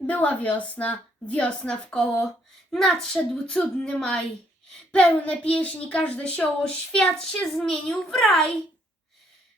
Była wiosna, wiosna w koło, nadszedł cudny maj. Pełne pieśni każde sioło, świat się zmienił w raj.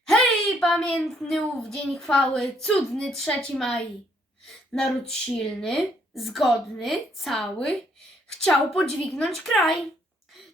Hej, pamiętny ów dzień chwały, cudny trzeci maj. Naród silny, zgodny, cały, chciał podźwignąć kraj.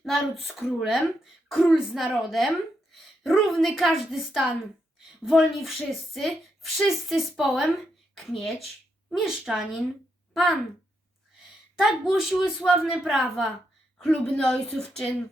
Naród z królem, król z narodem, równy każdy stan. Wolni wszyscy, wszyscy z połem, kmieć, mieszczanin, pan. Tak głosiły sławne prawa, chlubny ojców czyn,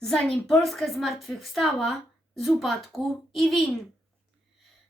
zanim Polska zmartwychwstała z upadku i win.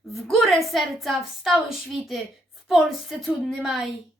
W górę serca wstały świty, w Polsce cudny maj.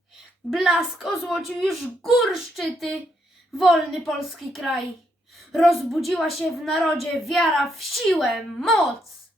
Blask ozłocił już gór szczyty, wolny polski kraj. Rozbudziła się w narodzie wiara w siłę, moc.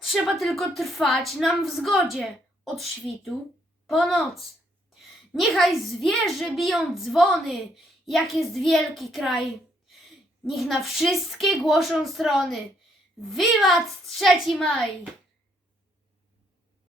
Trzeba tylko trwać nam w zgodzie od świtu po. Niechaj z wieży biją dzwony, jak jest wielki kraj. Niech na wszystkie głoszą strony. Wiwat trzeci maj!